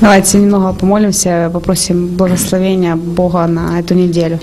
Давайте немного помолимся, попросим благословения Бога на эту неделю.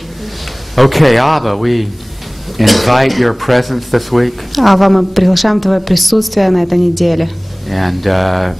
Okay, Abba, we invite your presence this week А вам мы приглашаем Твое присутствие на этой неделе. and uh,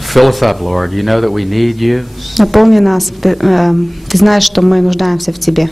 fill us up, Lord. You know that we need you. Наполни нас. Эм, ты знаешь, что мы нуждаемся в Тебе.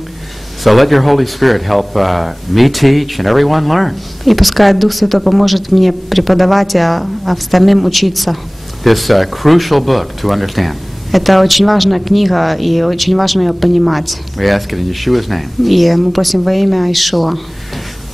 So let your Holy Spirit help uh, me teach and everyone learn И пускай Дух Святой поможет мне преподавать, а остальным учиться. this uh, crucial book to understand. Это очень важная книга, и очень важно ее понимать. We ask it in Yeshua's name. И мы просим во имя Ишуа.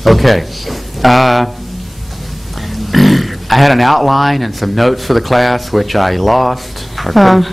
Okay. Uh, I had an outline and some notes for the class, which I lost. or А, couldn't-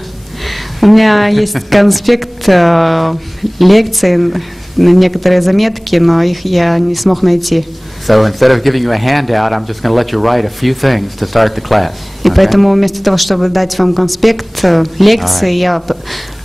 У меня есть конспект э, лекций, некоторые заметки, но их я не смог найти. So instead of giving you a handout, I'm just going to let you write a few things to start the class. И поэтому вместо того, чтобы дать вам конспект э, лекции, я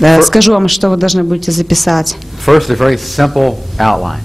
э, скажу вам, что вы должны будете записать. First, a very simple outline.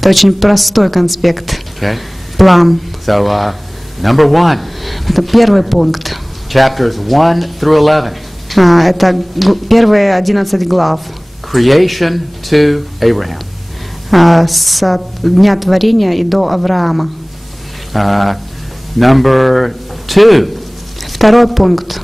Это очень простой конспект, Okay. план. So uh, number one, Это первый пункт. chapters one through eleven, А, Это первые 11 глав creation to Abraham. а, с дня творения и до Авраама. Uh, number two, Второй пункт.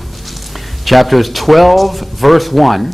chapters 12, verse one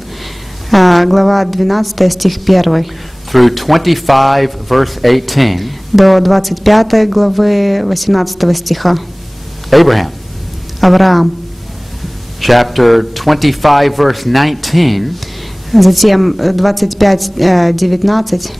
а, Глава 12, стих 1 through 25, verse 18. до 25 главы 18 стиха. Abraham. Авраам. Chapter 25, verse 19 Затем э, 25, э, 19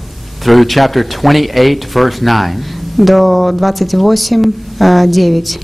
through chapter 28, verse 9. до 28, э, 9.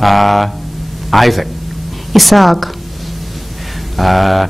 Uh, Isaac. Исаак. Uh,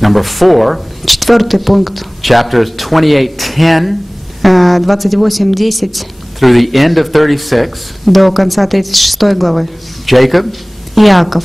number four, Четвертый пункт. chapters 28, 10 э, 28, 10 through the end of 36. до конца 36 главы. Jacob. Иаков.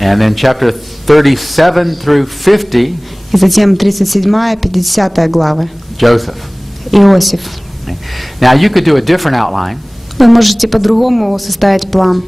And then chapter 37 through 50, И затем 37, 50 главы. Joseph. Иосиф. Now you could do a different outline. Вы можете по-другому составить план.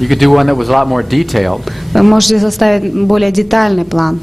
You could do one that was a lot more detailed. Вы можете составить более детальный план.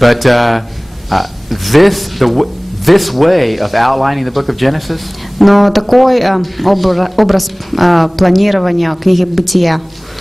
But uh, uh, this, the, w- this way of outlining the book of Genesis Но такой э, обра- образ э, планирования книги «Бытия»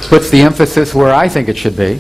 puts the emphasis where I think it should be.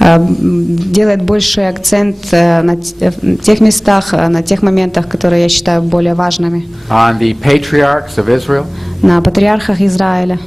Э, делает больший акцент э, на э, тех местах, на тех моментах, которые я считаю более важными, on the patriarchs of Israel на патриархах Израиля.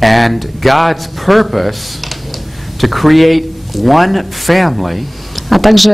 and God's purpose to create one family а также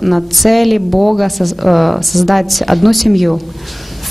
на цели Бога соз- создать одну семью,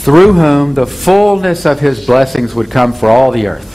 through whom the fullness of his blessings would come for all the earth.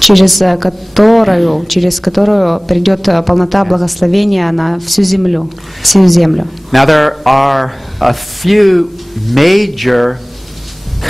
Через э, которую, через которую придет э, полнота благословения на всю землю, всю землю. Now there are a few major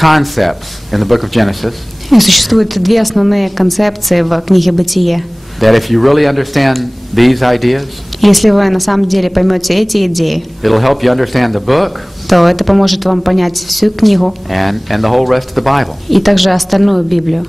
concepts in the book of Genesis И существуют две основные концепции в книге «Бытие». that if you really understand these ideas, Если вы на самом деле поймете эти идеи, it'll help you understand the book то это поможет вам понять всю книгу and, and the whole rest of the Bible. и также остальную Библию.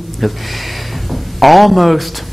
Almost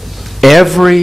every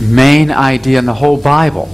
main idea in the whole Bible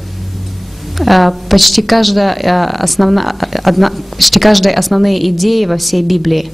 Э, Почти каждая, э, основна, одна, почти каждая основные идеи во всей Библии,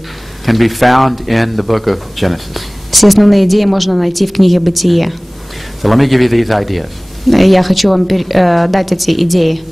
can be found in the book of Genesis. все основные идеи можно найти в книге «Бытие». So let me give you these ideas. Я хочу вам э, дать эти идеи.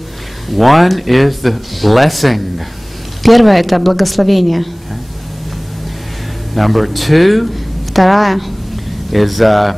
One is the blessing. Первое – это благословение. Number two Вторая is uh,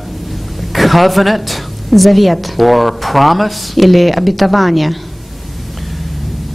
covenant – завет or promise. или обетование.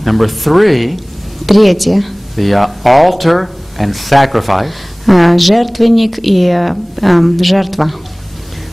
Number three, Третье the uh, altar and sacrifice. э, – жертвенник и э, эм, жертва.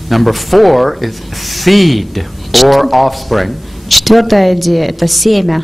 Number four is seed or offspring. Четвертая идея – это семя.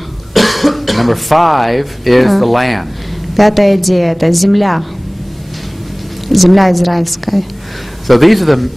Number five is the land. Пятая идея – это земля. Земля израильская. So these are the.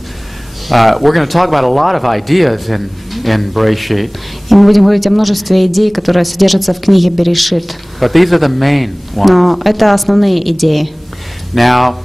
Uh, we're going to talk about a lot of ideas in in Bereshit, И мы будем говорить о множестве идей, которые содержатся в книге Берешит. but these are the main ones. Но это основные идеи. Now,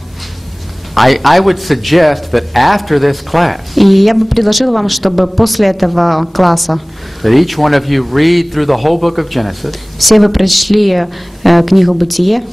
I, I would suggest that after this class, И я бы предложил вам, чтобы после этого класса that each one of you read through the whole book of Genesis, все вы прочли э, книгу «Бытие»,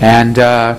and uh,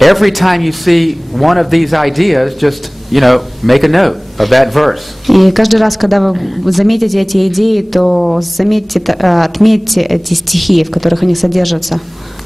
every time you see one of these ideas, just, you know, make a note of that verse. и каждый раз, когда вы заметите эти идеи, то заметьте, т- э, отметьте эти стихи, в которых они содержатся.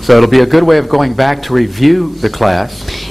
So it'll be a good way of going back to review the class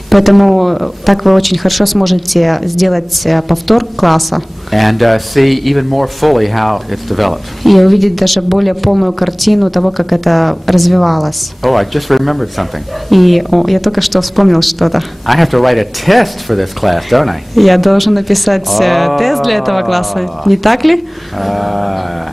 Поэтому э, так вы очень хорошо сможете сделать э, повтор класса and uh, see even more fully how it's developed. и увидеть даже более полную картину того, как это развивалось. Oh, I just remembered something. И о, я только что вспомнил что-то. I have to write a test for this class, don't I? Я должен написать э, тест для этого класса, не так ли? Uh,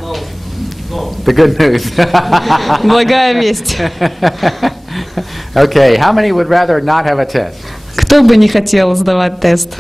the good news. Благая весть. okay, how many would rather not have a test? Кто бы не хотел сдавать тест?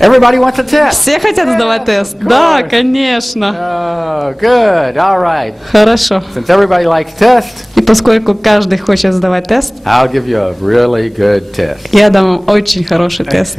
Everybody wants a test. Все хотят сдавать тест? Да, конечно. Oh, good. All right. Хорошо. Since everybody likes test, И поскольку каждый хочет сдавать тест, I'll give you a really good test. я дам вам очень хороший тест.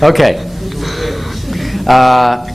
Okay. Uh,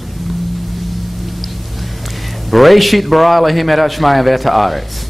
Bereshit bara Elohim et hashmayim v'et haaretz.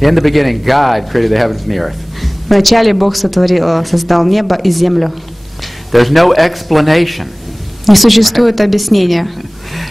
In the beginning, God created the heavens and the earth. Вначале Бог сотворил, э, создал небо и землю. There's no explanation. Не существует объяснения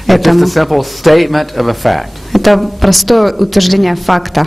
It's just этому. a simple statement of a fact. Это простое утверждение факта.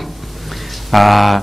Uh,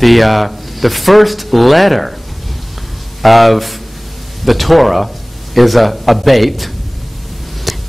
the, uh, the first letter of the Torah is a, a bait,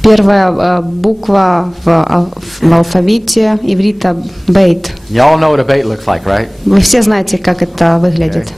Первая э, буква в, ал- в алфавите иврита бейт. Y'all know what a bait looks like, right? Вы все знаете, как это выглядит.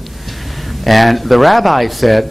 And the rabbi said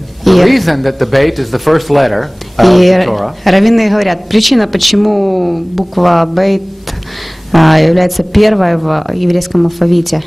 И раввины говорят, причина, почему буква бейт а, является первой в еврейском алфавите,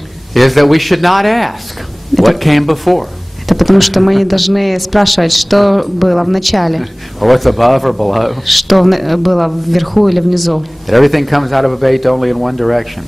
это потому что мы не должны спрашивать, что было в начале, что было вверху или внизу. Direction.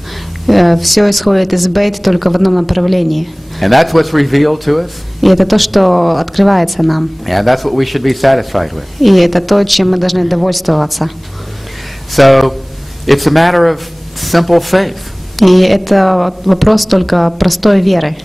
Все исходит из бейт только в одном направлении. And that's what's revealed to us, И это то, что открывается нам. and that's what we should be satisfied with. И это то, чем мы должны довольствоваться. So it's a matter of simple faith И это вопрос только простой веры.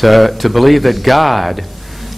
to, to believe that God,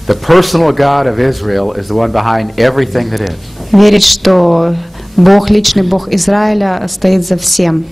the personal God of Israel, is the one behind everything that is. Верить, что Бог, личный Бог Израиля, стоит за всем.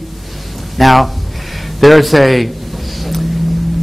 Now, there's a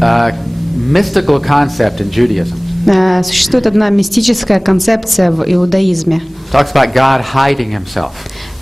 uh, mystical concept in Judaism. Э, Существует одна мистическая концепция в иудаизме, It talks about God hiding himself.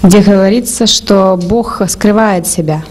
где говорится, что Бог скрывает себя.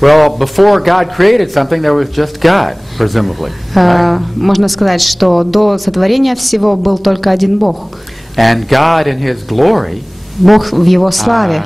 Well, before God created something, there was just God, presumably. Э, Можно сказать, что до сотворения всего был только один Бог. And God, in His glory, Бог в Его славе.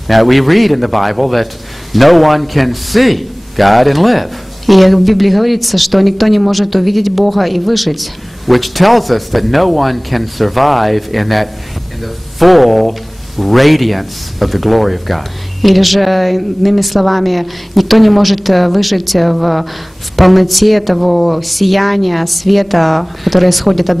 uh, now we read in the Bible that no one can see God and live, И в Библии говорится, что никто не может увидеть Бога и выжить. which tells us that no one can survive in that in the full radiance of the glory of God. Или же, иными словами, никто не может э, выжить э, в, в полноте того сияния, света, которое исходит от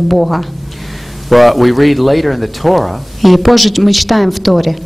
Бога. Well, we read later in the Torah И позже мы читаем в Торе,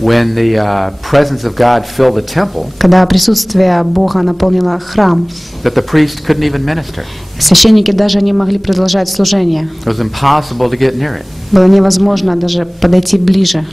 when the uh, presence of God filled the temple когда присутствие Бога наполнило храм, that the priest couldn't even minister. священники даже не могли продолжать служение. It was impossible to get near it. Было невозможно даже подойти ближе.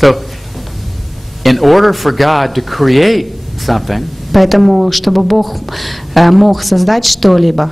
So, in order for God to create something, Поэтому, чтобы Бог э, мог создать что-либо,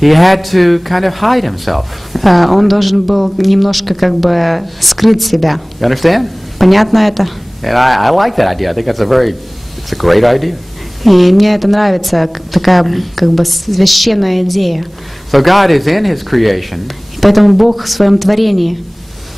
he had to kind of hide himself. э, Он должен был немножко как бы скрыть себя. You understand? Понятно это? And I, I like that idea. I think that's a very, it's a great idea. И мне это нравится, такая как бы священная идея. So God is in His creation, И поэтому Бог в своем творении,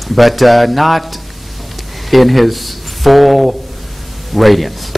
but uh, not in His full radiance.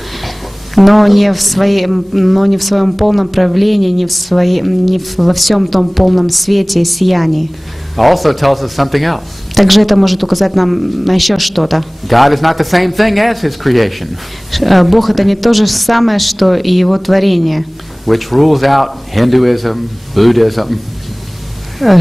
но не в своем, но не в своем полном проявлении, не в своем, не во всем том полном свете и сиянии. Also tells us something else. Также это может указать нам на еще что-то. God is not the same thing as His creation. Ш- э, Бог это не то же самое, что и Его творение. which rules out Hinduism, Buddhism, Э,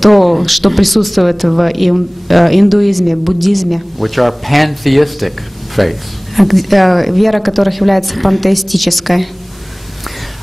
То, что присутствует в э, индуизме, буддизме, which are pantheistic faiths. э, вера которых является пантеистической.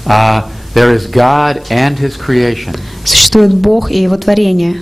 Uh, there is God and His creation, Существует Бог и Его творение.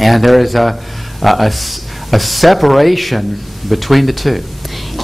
and there is a, a- a separation between the two.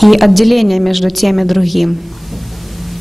И отделение между тем и другим.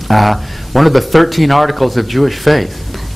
Uh, one of the 13 articles of Jewish faith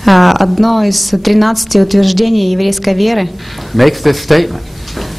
А, Одно из 13 утверждений еврейской веры makes this statement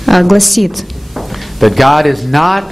а, гласит, that God is not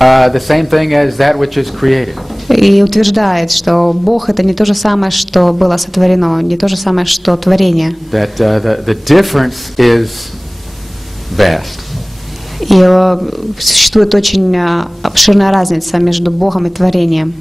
uh, the same thing as that which is created. и утверждает, что Бог это не то же самое, что было сотворено, не то же самое, что творение. That uh, the, the difference is vast. И э, существует очень э, обширная разница между Богом и творением.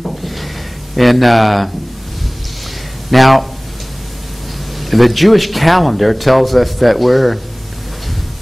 And uh, now, the Jewish calendar tells us that we're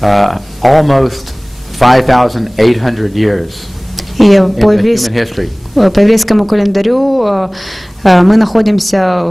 uh, almost 5,800 years in the human history. по еврейскому календарю э, мы находимся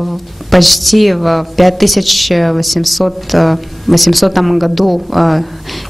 почти в 5800 э, 800 году э,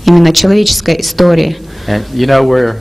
именно человеческой истории. And you know, we're,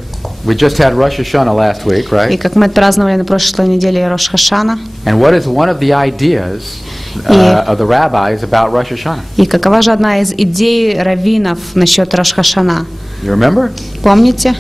we just had Rosh Hashanah last week, И right? как мы отпраздновали на прошлой неделе Рош Хашана, And what is one of the ideas uh, of the rabbis about Rosh Hashanah? и какова же одна из идей раввинов насчет Рош Хашана? You remember? Помните?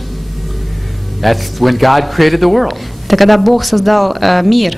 That's when God created the world, Это когда Бог создал э, мир.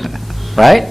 right?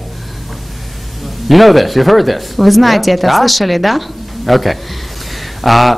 You know this. You've heard this. Вы знаете Yeah? это, Yeah? слышали, да? Okay. Uh,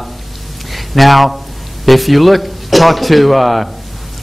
now, if you look, talk to uh,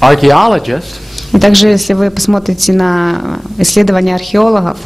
archaeologists, И также, если вы посмотрите на исследования археологов,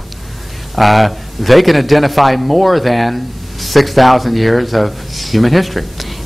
uh, they can identify more than 6,000 years of human history.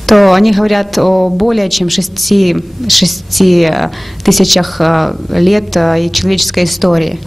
то они говорят о более чем шести, шести э, тысячах э, лет э, и человеческой истории.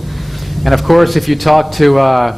And of course, if you talk to uh,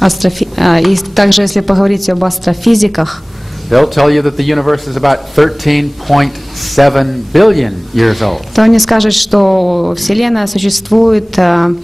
астрофи- э, И также, если поговорить об астрофизиках, they'll tell you that the universe is about 13.7 billion years old. то они скажут, что Вселенная существует э,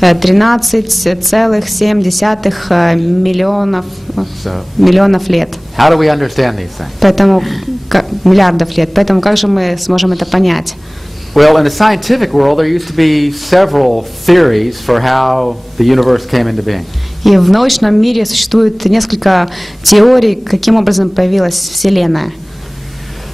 э, 13,7 э, миллионов, э, So, миллионов лет. how do we understand these things? Поэтому, миллиардов лет. Поэтому как же мы сможем это понять? Well, in the scientific world, there used to be several theories for how the universe came into being. И в научном мире существует несколько теорий, каким образом появилась Вселенная.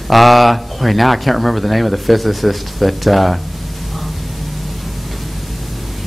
Uh, boy, now I can't remember the name of the physicist that. Uh,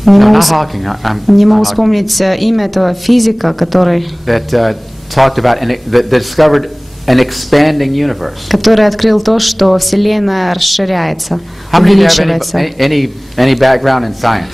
Не no, могу, not с- Hawking. I- I'm, не not могу Hawking. вспомнить э, имя этого физика, который, That uh, talked about and that, that discovered an expanding universe. который открыл то, что Вселенная расширяется, How many of you have any, увеличивается. any any background in science?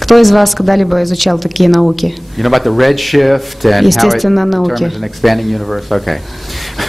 Кто из вас когда-либо изучал такие науки? You know about the redshift and how it Естественно, науки. determines an expanding universe? Okay.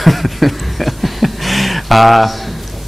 uh,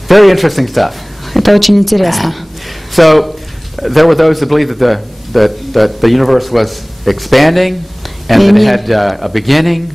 very interesting stuff. Это очень интересно. So uh, there were those that believed that the, that, that the universe was expanding and that it Они- had uh, a beginning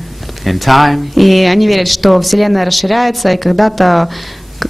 In time. И они верят, что Вселенная расширяется, и когда-то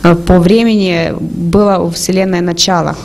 э, по времени было у Вселенной начало.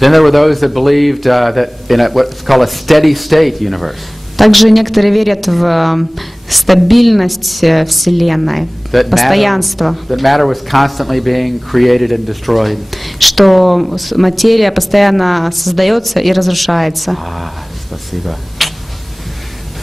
Then there were those that believed uh, that in a, what's called a steady state universe, Также некоторые верят в э, стабильность э, Вселенной, that matter, постоянство, that matter was constantly being created and destroyed. что материя постоянно создается и разрушается. Ah, spasiba.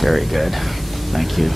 Very good. Thank you.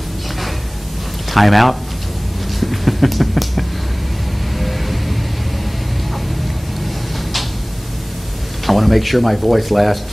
Time out. I want to make sure my voice lasts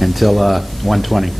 until uh, 120.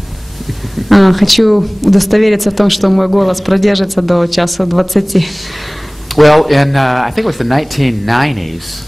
А, Хочу удостовериться в том, что мой голос продержится до часа 20. Well, in uh, I think it was the 1990s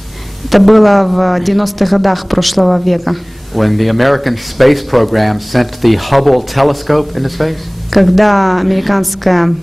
Это было в 90-х годах прошлого века, when the American space program sent the Hubble telescope into space. когда американская,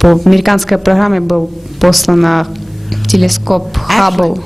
по американской программе был послан телескоп Хаббл.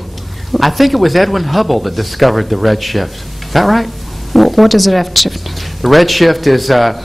I think it was Edwin Hubble that discovered the redshift. Is that right? What is redshift? The redshift is uh,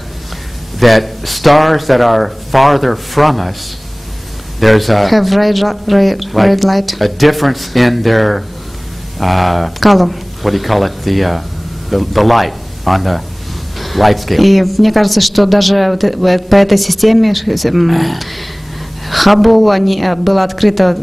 that stars that are farther from us, there's a, Have red, red, like red light a difference in their, uh, color. what do you call it, the, uh, the, the light on the light scale. И мне кажется, что даже э- по этой системе Хаббл они, э, было открыто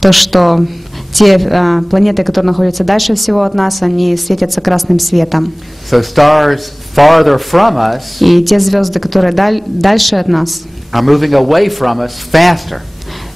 то, что те э, планеты, которые находятся дальше всего от нас, они светятся красным светом. So stars farther from us И те звезды, которые даль- дальше от нас, are moving away from us faster.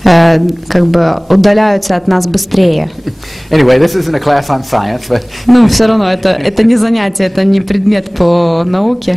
э, как бы удаляются от нас быстрее. Anyway, this isn't a class on science, but Ну, все равно, это, это не занятие, это не предмет по науке.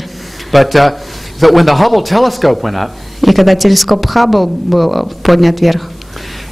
but uh, so when the Hubble telescope went up, И когда телескоп Хаббл был поднят вверх,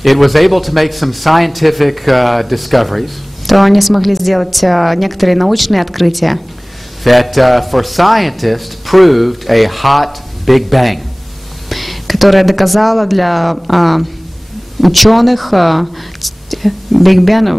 it was able to make some scientific uh, discoveries то они смогли сделать э, некоторые научные открытия, that uh, for scientists proved a hot Big Bang. которое доказало для а, ученых а, Биг Бен, э,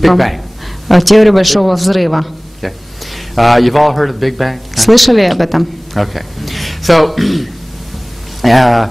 Big Bang. э, теорию большого взрыва. Okay. Uh, you've all heard of Big Bang? Слышали об этом? Okay. So, uh,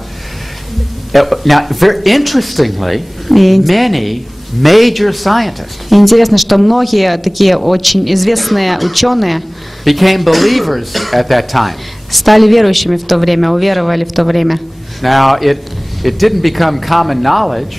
uh, now, very interestingly, И- many major scientists И интересно, что многие такие очень известные ученые became believers at that time. стали верующими в то время, уверовали в то время. Now, it, it didn't become common knowledge,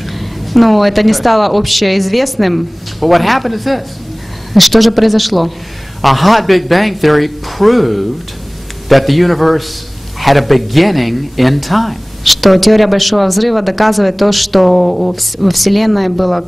Ну, это не стало общеизвестным. but what happened is this. Что же произошло? A hot Big Bang theory proved that the universe had a beginning in time. Что теория большого взрыва доказывает то, что во Вселенной было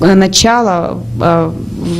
начало э,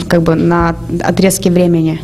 как бы на отрезке времени.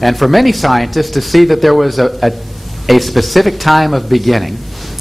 And for many scientists to see that there was a, a, a specific time of beginning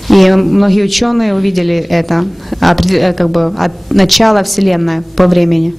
И многие ученые увидели это, э, как бы от начала Вселенной по времени.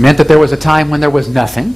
Meant that there was a time when there was nothing,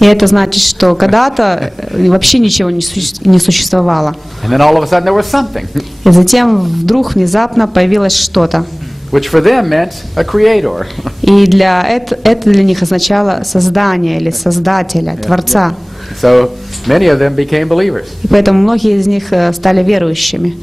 И это значит, что когда-то э, вообще ничего не, суще- не существовало. and then all of a sudden there was something, И затем вдруг внезапно появилось что-то. which for them meant a creator. И для это, это для них означало создание или создателя, творца. So many of them became believers. И поэтому многие из них э, стали верующими.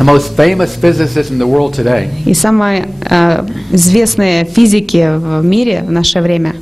The most famous physicist in the world today И самые э, известные физики в мире в наше время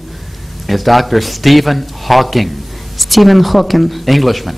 is Dr. Stephen Hawking, Стивен Хокин, Englishman.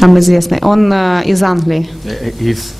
самый известный. Он э, из Англии. He's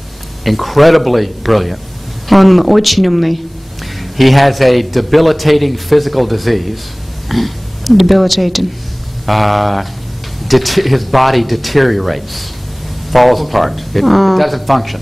incredibly brilliant. Он очень умный. He has a debilitating physical disease. Debilitating. Uh, det- his body deteriorates, falls apart. It, it doesn't function.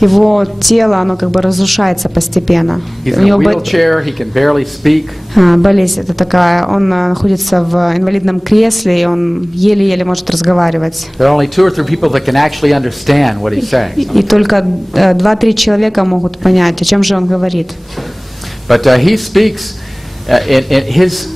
Его тело, оно как бы разрушается постепенно. У него бо- а, болезнь это такая. Он э, находится в инвалидном кресле, и он еле-еле может разговаривать. И, и только э, два-три человека могут понять, о чем же он говорит. But uh, he speaks uh, in, in his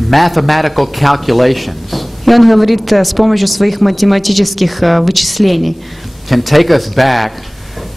mathematical calculations И он говорит э, с помощью своих математических э, вычислений. can take us back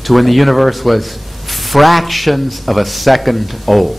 to when the universe was fractions of a second old.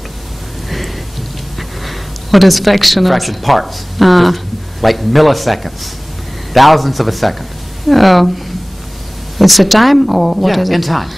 What is fraction of- Fraction parts. Ah. Just like milliseconds. Thousands of a second. Э, It's a time or what yeah, is in it? time.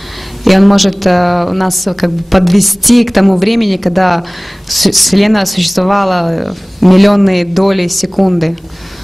И он может э, нас э, как бы подвести к тому времени, когда с- Вселенная существовала э, миллионные доли секунды.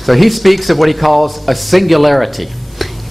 So he speaks of what he calls a singularity.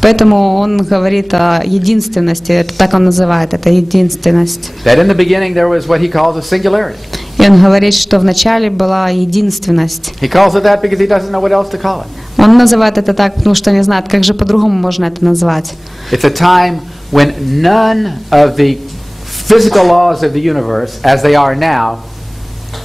Поэтому он говорит о единственности, это так он называет, это единственность. That in the beginning there was what he calls a singularity. И он говорит, что вначале была единственность. He calls it that because he doesn't know what else to call it. Он называет это так, потому что не знает, как же по-другому можно это назвать. It's a time when none of the physical laws of the universe, as they are now,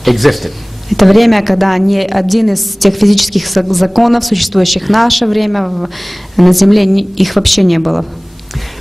existed. Это время, когда ни один из тех физических за- законов, существующих в наше время на Земле, их вообще не было.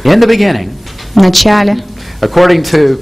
In the beginning, В начале, according to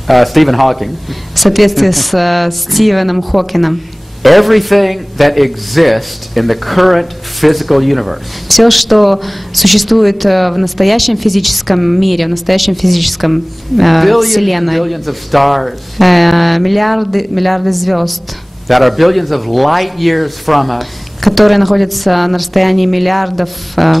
uh, Stephen Hawking, в соответствии с э, Стивеном Хокином, everything that exists in the current physical universe. Все, что существует э, в настоящем физическом мире, в настоящем физическом э, billions and Вселенной, billions of stars э, миллиарды, миллиарды звезд, that are billions of light years from us, которые находятся на расстоянии миллиардов э,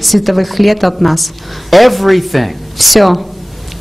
световых лет от нас, everything все,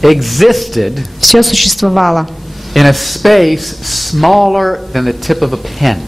existed все существовало. in a space smaller than the tip of a pen.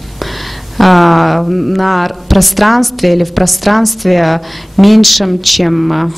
А, на пространстве или в пространстве меньшем, чем а,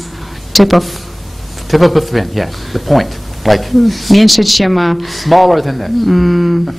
tip of, Tip of a fin, yes, the point, like меньше, чем а, smaller than this.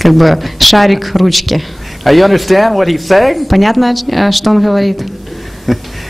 как бы шарик ручки. Now you understand what he's saying? Понятно, э, что он говорит?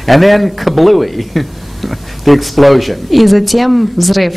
And then kablooey, the explosion. И затем взрыв.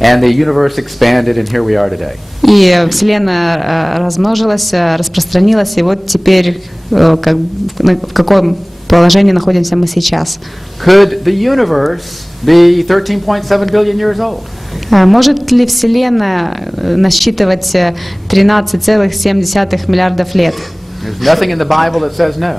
And the universe expanded, and here we are today. И Вселенная э, размножилась, э, распространилась, и вот теперь э, как, в каком положении находимся мы сейчас. Could the universe be 13.7 billion years old? Э, Может ли Вселенная э, насчитывать э, 13,7 миллиардов лет? There's nothing in the Bible that says no.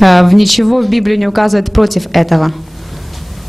Э, В ничего в Библии не указывает против этого.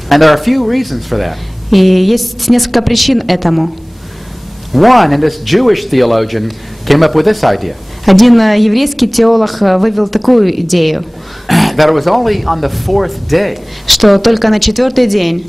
And there are a few reasons for that. И есть несколько причин этому. One, and this Jewish theologian came up with this idea Один э, еврейский теолог э, вывел такую идею, that it was only on the fourth day что только на четвертый день,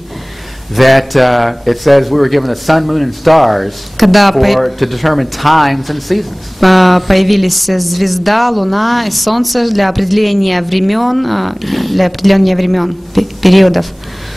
that uh, it says we were given the sun, moon, and stars когда по- for, to determine times and seasons. э, появились звезда, луна и солнце для определения времен, э, для определения времен, пе- периодов.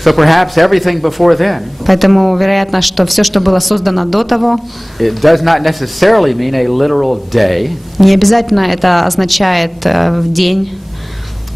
So perhaps everything before then, Поэтому вероятно, что все, что было создано до того, it does not necessarily mean a literal day, не обязательно это означает э, в день,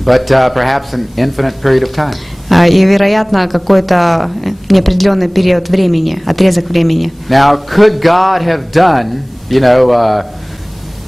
but uh, perhaps an infinite period of time. э, и, вероятно, какой-то неопределенный период времени, отрезок времени. Now, could God have done, you know, uh,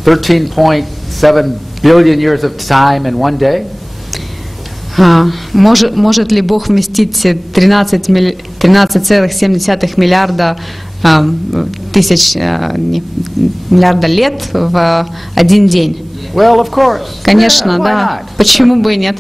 13.7 billion years of time in one day? Может, может ли Бог вместить 13 милли- 13,7 миллиарда тысяч не, миллиарда лет в один день? Well, of course. Конечно, Yeah, да. not? Почему бы и нет?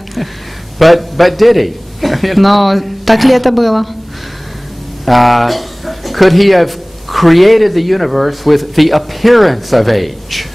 But, but did he? Но так ли это было? uh, could he have created the universe with the appearance of age?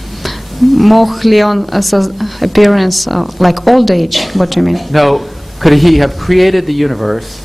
Мог ли он э, appearance uh, like old age? What do you mean? No, could he have created the universe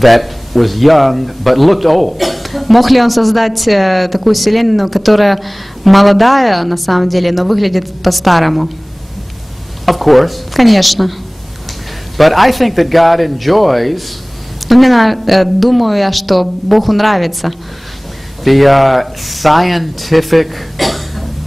that was young but looked old? Мог ли он создать э, такую вселенную, которая молодая на самом деле, но выглядит по-старому? Of course. Конечно. But I think that God enjoys Именно э, думаю я, что Богу нравится the uh, scientific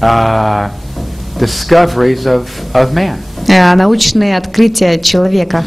uh, discoveries of, of man. э, научные открытия человека.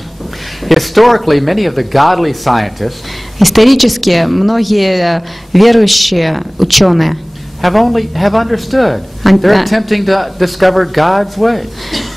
Historically, many of the godly scientists Исторически многие э, верующие ученые have only have understood. And- They're uh, attempting to discover God's way.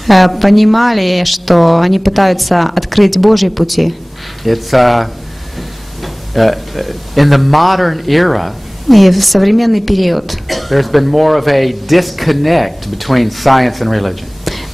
э, понимали, что они пытаются открыть Божьи пути. It's uh, uh, in the modern era. И в современный период There's been more of a disconnect between science and religion.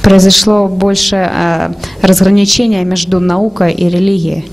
произошло больше э, разграничения между наукой и религией.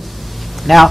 Now,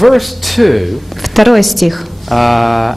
verse two. Второй стих. Uh,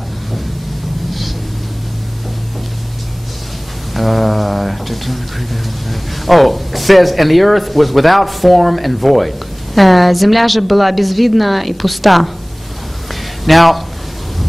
uh, oh, says, and the earth was without form and void. Э, Земля же была безвидна и пуста. Now,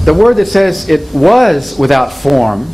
the word that says it was without form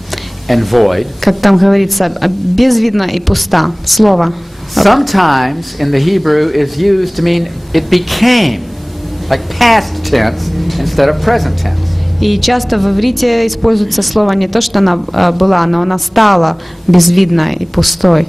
and void, Как там говорится, а, безвидна и пуста. Слово. sometimes in the Hebrew is used to mean it became, like past tense instead of present tense. И часто в иврите используется слово не то, что она э, была, но она стала безвидной и пустой,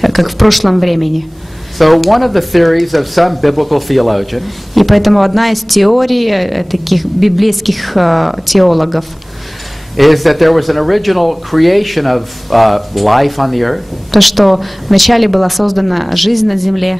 э, как в прошлом времени. So one of the theories of some biblical theologians И поэтому одна из теорий э, таких библейских э, теологов, is that there was an original creation of uh, life on the earth то, что вначале была создана жизнь на земле,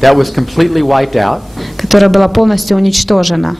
that was completely wiped out, которая была полностью уничтожена.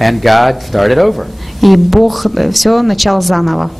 and God started over. И Бог все начал заново.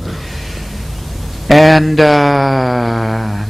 And uh,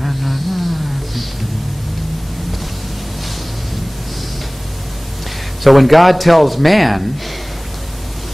so when God tells man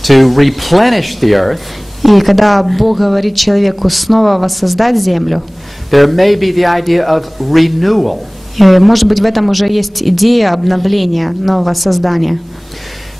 to replenish the earth, И когда Бог говорит человеку снова воссоздать землю, there may be the idea of renewal. э, может быть, в этом уже есть идея обновления, нового создания.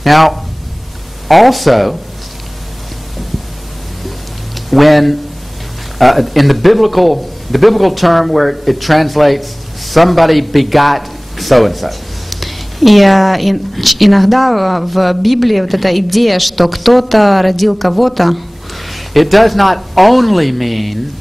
Now, also, when uh, in the biblical the biblical term where it translates somebody begot so-and-so. И э, Ин- ч- иногда в Библии вот эта идея, что кто-то родил кого-то, It does not only mean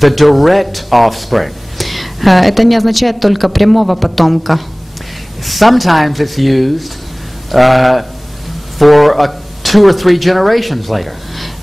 the direct offspring. э, это не означает только прямого потомка. Sometimes it's used uh, for a two or three generations later.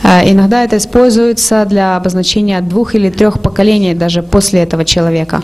Э, Иногда это используется для обозначения двух или трех поколений даже после этого человека.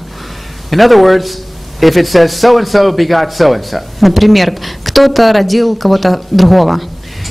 In other words, if it says so-and-so begot so-and-so, Например, кто-то родил кого-то другого.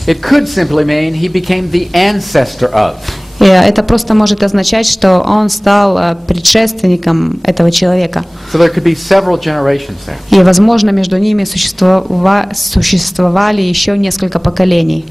it could simply mean he became the ancestor of. И это просто может означать, что он стал э, предшественником этого человека. So there could be several generations there. И, возможно, между ними существова- существовали еще несколько поколений.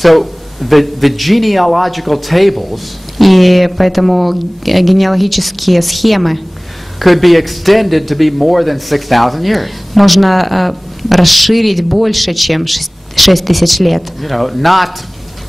So the, the genealogical tables И поэтому ге- генеалогические схемы could be extended to be more than 6,000 years. можно э, расширить больше, чем 6 тысяч лет. You know, not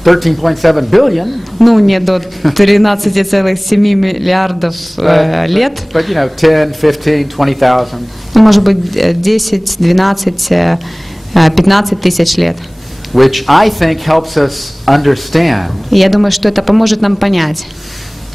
13.7 billion, Ну, не до 13,7 миллиардов э, лет, but, you know, 10, 15, 20,000. ну, может быть, э, 10, 12, э, э, 15 тысяч лет. which I think helps us understand я думаю, что это поможет нам понять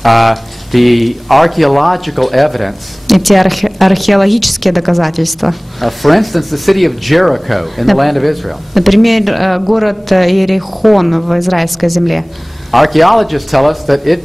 uh, the archaeological evidence. эти архе- археологические доказательства. Uh, for instance, the city of Jericho in the land of Israel. Например, э, город э, Иерихон в израильской земле. Archaeologists tell us that it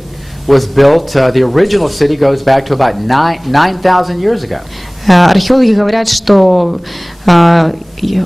was built, uh, the original city goes back to about nine- 9,000 years ago. Э, Археологи говорят, что э,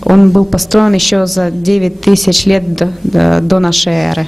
он был построен еще за 9 тысяч лет до нашей эры.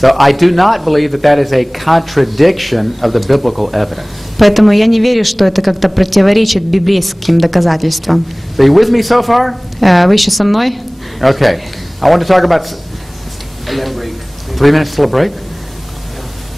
So I do not believe that that is a contradiction of the biblical evidence. Поэтому я не верю, что это как-то противоречит библейским доказательствам. So you with me so far? Э, Вы еще со мной? Okay. I want to talk about... s- Three minutes till a break?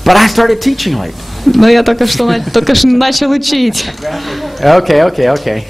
But I started teaching late. Ну, я только что, на- только что начал учить. Okay, okay, okay.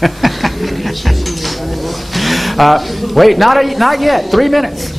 uh, wait, not, a, not yet. Three minutes.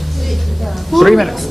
Three minutes.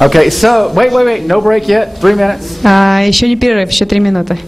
Okay, so, wait, wait, wait. No break yet. Three minutes. А, еще не перерыв, еще три минуты.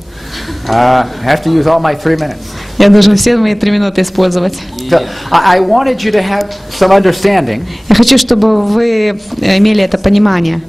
Uh, I have to use all my three minutes. Я должен все мои три минуты использовать. So, I, wanted you to have some understanding Я хочу, чтобы вы э, имели это понимание.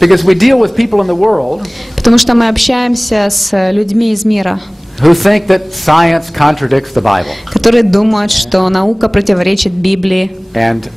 because we deal with people in the world Потому что мы общаемся с людьми из мира, who think that science contradicts the Bible. которые думают, что наука противоречит Библии. And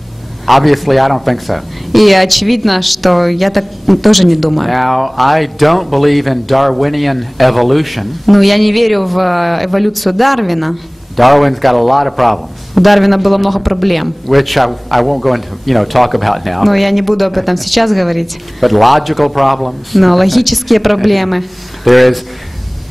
obviously, I don't think so. И очевидно, что я так тоже не думаю. Now, I don't believe in Darwinian evolution. Ну, я не верю в э, эволюцию Дарвина. Darwin's got a lot of problems. У Дарвина было много проблем. which I, I won't go into, you know, talk about now, Но я не буду об этом сейчас говорить. but logical problems. Но логические проблемы. There is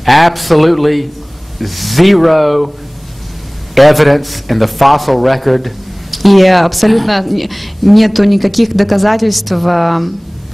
absolutely zero evidence in the fossil record И абсолютно не- нету никаких доказательств э,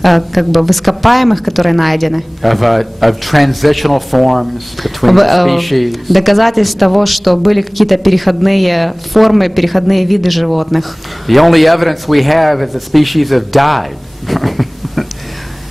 э, как бы в ископаемых, которые найдены. of, uh, of transitional forms between the э, species. доказательств того, что были какие-то переходные формы, переходные виды животных. The only evidence we have is that species have died.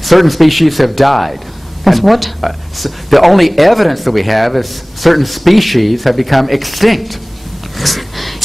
certain species have died. Of what? Uh, s- the only evidence that we have is certain species have become extinct.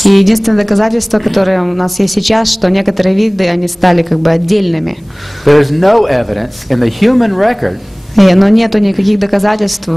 И единственное доказательство, которое у нас есть сейчас, что некоторые виды, они стали как бы отдельными. There is no evidence in the human record И- но нету никаких доказательств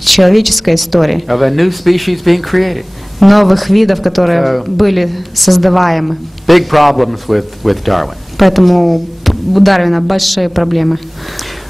человеческой истории of a new species being created. новых видов, которые Э. были создаваемы. Big problems with, with Darwin. Поэтому у Дарвина большие проблемы.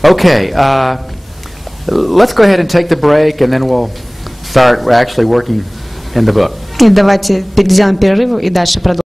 Okay, uh, let's go ahead and take the break, and then we'll start actually working in the book. И давайте сделаем перерыв и дальше продолжим.